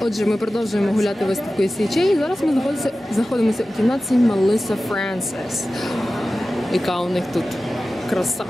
Отже, ми продовжуємо гуляти виставку SHA і зараз ми знаходимося, знаходимося у кімнаті Мелиса Франсис. Яка у них тут краса.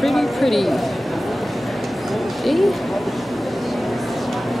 Pretty, pretty. І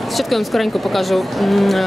спочатку я вам скоренько покажу е,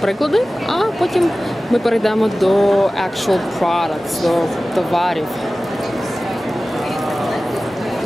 приклади, а потім ми перейдемо до actual products, до товарів.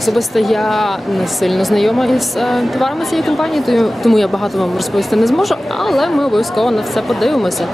Особисто я не сильно знайома із е, товарами цієї компанії, тому- я багато вам розповісти не зможу, але ми обов'язково на все подивимося.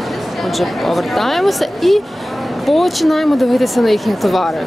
Отже, повертаємося і починаємо дивитися на їхні товари.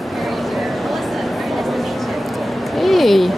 Ей!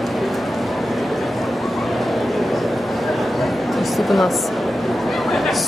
Ось тут у нас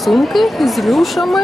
сумки з рюшами.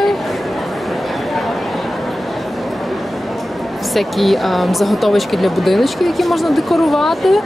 Всякі е, заготовочки для будиночків, які можна декорувати.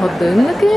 Годинники.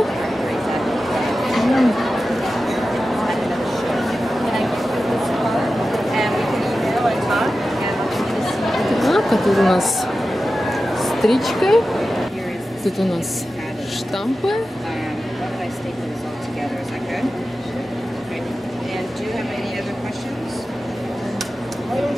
Так, а тут у нас стрічки, тут у нас штампи.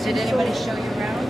Did anybody show you around?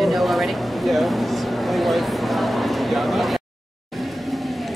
You know already?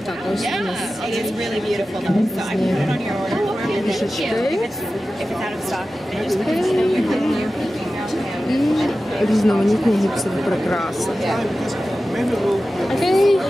Так, ось у нас It's really beautiful though. So I put it on your order form and then Трішечки. if it's, if it's out of stock, then just let us know. We can you email him. і різноманітні гіпсові прикраси. Окей.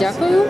Дякую.